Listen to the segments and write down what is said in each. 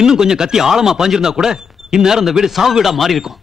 இன்னும் கொஞ்சம் கத்தி ஆழமா பாஞ்சிருந்தா கூட இந்நேரம் இந்த வீடு சாவு வீடா மாறி இருக்கும்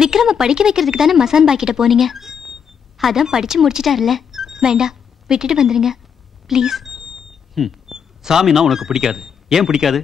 விக்ரம படிக்க வைக்கிறதுக்கு தானே மசான் பாய் கிட்ட போனீங்க? அதான் படிச்சு முடிச்சிட்டாருல்ல. வேண்டாம் விட்டுட்டு வந்துருங்க. ப்ளீஸ். சாமினா உனக்கு பிடிக்காது. ஏன் பிடிக்காது?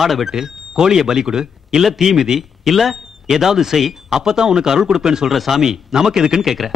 ஆடை வெட்டு கோழியை பலி கொடு இல்ல தீ மிதி இல்ல ஏதாவது செய் அப்பதான் உனக்கு அருள் கொடுப்பேன்னு சொல்ற சாமி நமக்கு எதுக்குன்னு கேக்குற.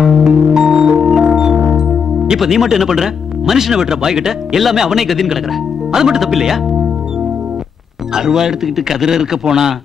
இப்ப நீ மட்டும் என்ன பண்ற? மனுஷனை வெட்டுற பாய் கிட்ட எல்லாமே அவனே கதின்னு கிடக்குற. அது மட்டும் தப்பு இல்லையா அருவா எடுத்துக்கிட்டு கதிர இருக்க போனா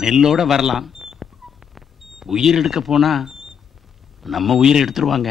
நெல்லோட வரலாம். உயிர் எடுக்க போனா நம்ம உயிரை எடுத்துருவாங்க.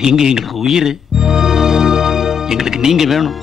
நீங்க எங்களுக்கு உயிர். எங்களுக்கு நீங்க வேணும்.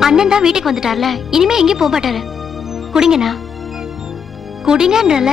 அண்ணன் தான் வீட்டுக்கு வந்துட்டார்ல. இனிமே எங்கேயும் போக மாட்டாரு. குடிங்கண்ணா. குடிங்கன்றல.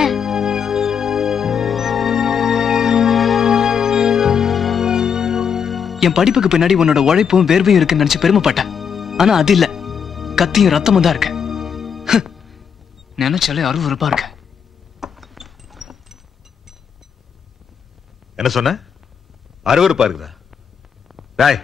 என் படிப்புக்கு பின்னாடி உன்னோட உழைப்பும் வேர்வையும் இருக்குன்னு நினைச்சு பெருமைப்பட்டேன். ஆனா அது இல்ல. கத்தியும் ரத்தமும் தான் இருக்கு. ஹ். நினைச்சாலே அருவருப்பா இருக்கு. என்ன சொன்ன? அருவருப்பா இருக்குதா? டேய்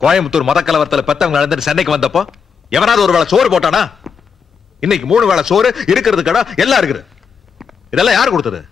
கோயம்புத்தூர் மத கலவரத்துல பெத்தவங்க நடந்துட்டு சென்னைக்கு வந்தப்போ எவனாவது ஒரு வேளை சோறு போட்டானா? இன்னைக்கு மூணு வேளை சோறு இருக்கிறது கடை எல்லாம் இருக்குது. இதெல்லாம் யார் கொடுத்தது?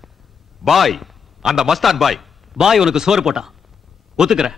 பாய் அந்த மஸ்தான் பாய். பாய் உனக்கு சோறு போட்டான். ஒத்துக்கிற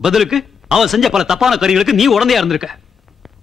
பதிலுக்கு அவன் செஞ்ச பல தப்பான கறிகளுக்கு நீ உடந்தையா இருந்திருக்க.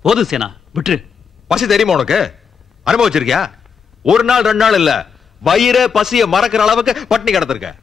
போதும் சேனா. விட்டுரு. பசி தெரியுமா உனக்கு? அனுபவிச்சிருக்கியா? ஒரு நாள் ரெண்டு நாள் இல்ல. வயிறு பசிய மறக்கிற அளவுக்கு பட்டினி கிடந்திருக்க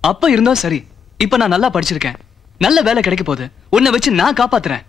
அப்ப இருந்தா சரி. இப்ப நான் நல்லா படிச்சிருக்கேன். நல்ல வேலை கிடைக்க போகுது. உன்னை வச்சு நான் காப்பாத்துறேன்.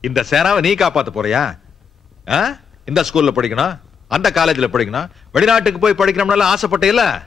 இந்த சேனாவை நீ காப்பாத்த போறியா? ஆ? இந்த ஸ்கூல்ல படிக்கணும் அந்த காலேஜ்ல படிக்கணும் வெளிநாட்டுக்கு போய் படிக்கணும்னு ஆசைப்பட்ட இல்ல?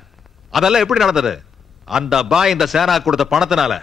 அதெல்லாம் எப்படி நடந்தது? அந்த பாய் இந்த சேனா கொடுத்த பணத்தினால.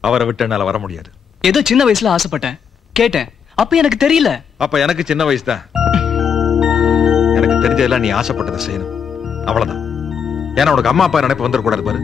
அவரை விட்டு என்னால வர முடியாது. ஏதோ சின்ன வயசுல ஆசைப்பட்டேன். கேட்டேன். அப்ப எனக்கு தெரியல. அப்ப எனக்கு சின்ன வயசு தான் எனக்கு தெரிஞ்சதெல்லாம் நீ ஆசைப்பட்டதை செய்யணும். அவ்வளவுதான். ஏன்னா உனக்கு அம்மா அப்பா நினைப்பு வந்துடக்கூடாது பாரு.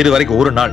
இது வரைக்கும் ஒரு நாள்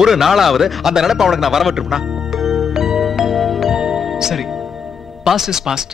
ஒரு நாளாவது அந்த நினைப்பை அவனுக்கு நான் வரவிட்டுருப்பா சரி. பாஸ்ட் இஸ் பாஸ்ட்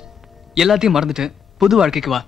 எல்லாத்தையும் மறந்துட்டு புது வாழ்க்கைக்கு வா.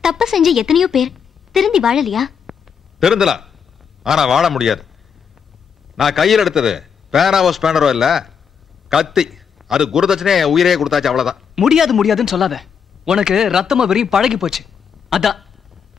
தப்பு செஞ்ச எத்தனையோ பேர் திருந்தி வாழலையா? திருந்தலாம். ஆனா வாழ முடியாது. நான் கையில் எடுத்தது. பேனாவோ ஸ்பேனரோ இல்ல. கத்தி. அது குருதட்சணையே என் உயிரே கொடுத்தாச்சு அவ்வளவுதான். முடியாது முடியாதுன்னு சொல்லாத. உனக்கு ரத்தமா வெறியும் பழகி போச்சு. அதான்.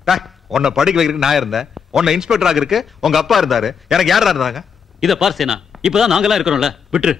டேய், உன்னை படிக்க வைக்கிறதுக்கு நான் இருந்தேன். உன்னை இன்ஸ்பெக்டர் ஆகிறதுக்கு உங்க அப்பா இருந்தாரு. எனக்கு யாரா இருந்தாங்க? இத பார் சேனா. இப்பதான் நாங்கெல்லாம் இருக்கிறோம்ல. விட்டுரு.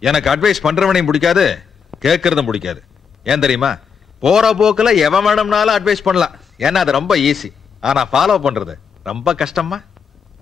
எனக்கு அட்வைஸ் பண்றவனையும் பிடிக்காது கேட்கறதும் பிடிக்காது. ஏன் தெரியுமா? போற போக்குல எவன் வேணும்னாலும் அட்வைஸ் பண்ணலாம். ஏன்னா அது ரொம்ப ஈஸி ஆனா ஃபாலோ பண்றது ரொம்ப கஷ்டமா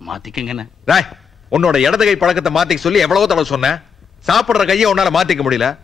மாத்திக்கங்கண்ணே. ராய் உன்னோட இடது கை பழக்கத்தை மாத்திக்க சொல்லி எவ்வளவோ தடவை சொன்னேன் சாப்பிடுற கையை உன்னால மாத்திக்க முடியல.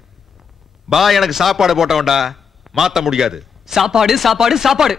பா எனக்கு சாப்பாடு போட்டவன்டா. மாத்த முடியாது. சாப்பாடு சாப்பாடு சாப்பாடு.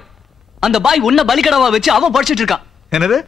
அந்த பாய் உன்னை பலிகடாவா வச்சு அவன் படிச்சிட்டு இருக்கான். என்னது?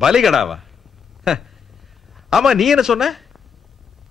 பலிகடாவா? ஹ. ஆமா நீ என்ன சொன்ன?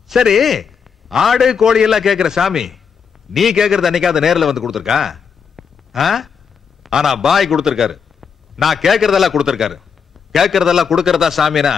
சரி ஆடு கோழி எல்லாம் கேக்குற சாமி. நீ கேக்குறது அன்னைக்காவது நேர்ல வந்து கொடுத்துருக்கா? ஆ? ஆனா பாய் கொடுத்துருக்காரு. நான் கேக்குறதெல்லாம் கொடுத்துருக்காரு. கேட்கறதெல்லாம் கொடுக்கறதா சாமினா?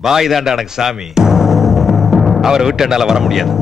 வாய் தாண்டா எனக்கு சாமி. அவரை விட்டு என்னால வர முடியாது.